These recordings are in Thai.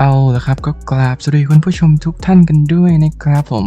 เอาละครับก็กราบสวัสดีคุณผู้ชมทุกท่านกันด้วยนะครับผม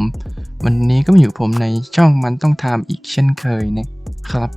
วันนี้ก็มาอยู่ผมในช่องมันต้องทำอีกเช่นเคยนะครับ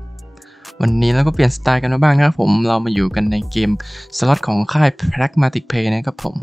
วันนี้เราก็เปลี่ยนสไตล์กันมาบ้างนะครับผมเรามาอยู่กันในเกมสล็อตของค่าย Pragmatic Play นะครับผม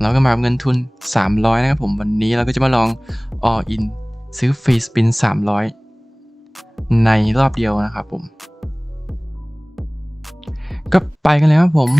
เราก็มาเงินทุน 300 นะครับผมวันนี้เราก็จะมาลอง all in ซื้อฟรีสปิน 300 ในรอบเดียวนะครับผม ก็ไปกันเลยครับผม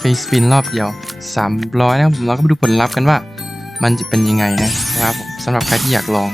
ฟรีสปินรอบเดียว 300นะครับผมเราก็มาดูผลลัพธ์กันว่า มันจะเป็นยังไงนะครับผมสำหรับใครที่อยากลอง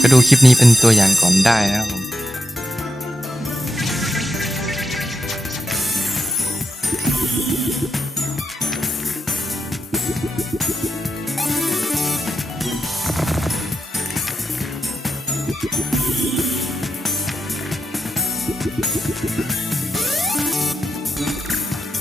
ก็ดูคลิปนี้เป็นตัวอย่างก่อนได้นะครับผม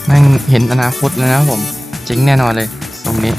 แม่งเห็นอนาคตแล้วนะผมเจ๊งแน่นอนเลยตรงนี้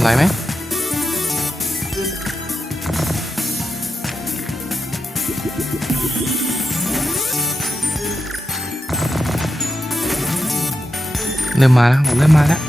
ไหลไหมเริ่มมาแล้วผมเริ่มมาแล้ว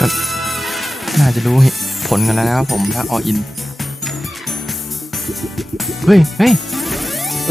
ก็น่าจะรู้ผลกันแล้วนะครับผมถ้าออิน เฮ้ยเฮ้ย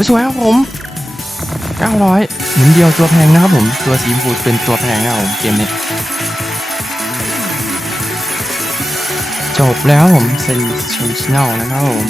สวยครับผม 900หมุนเดียวตัวแพงนะครับผม ตัวสีชมพูเป็นตัวแพงนะครับผมเกมนี้ จบแล้วผมเซนชันแนลนะครับผม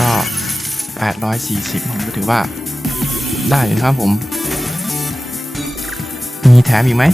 ก็ 840 ผมก็ถือว่าได้นะครับผม มีแถมอีกไหม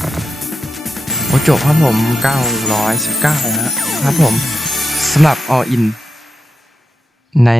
จบครับผม 919นะครับผมสำหรับ all in ใน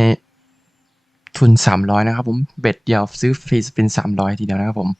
ทุน 300 นะครับผม เบ็ดเดียวซื้อฟรีสปิน 300 ทีเดียวนะครับผม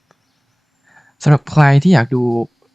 สำหรับใครที่อยากดู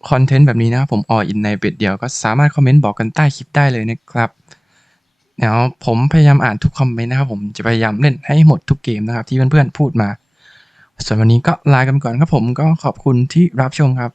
คอนเทนต์แบบนี้นะครับผม all in ในเบ็ดเดียวก็สามารถคอมเมนต์บอกกันใต้คลิปได้เลยนะครับเดี๋ยวผมพยายามอ่านทุกคอมเมนต์นะครับผมจะพยายามเล่นให้หมดทุกเกมนะครับที่เพื่อนๆพูดมา ส่วนวันนี้ก็ลากันไปก่อนครับผมก็ขอบคุณที่รับชมครับ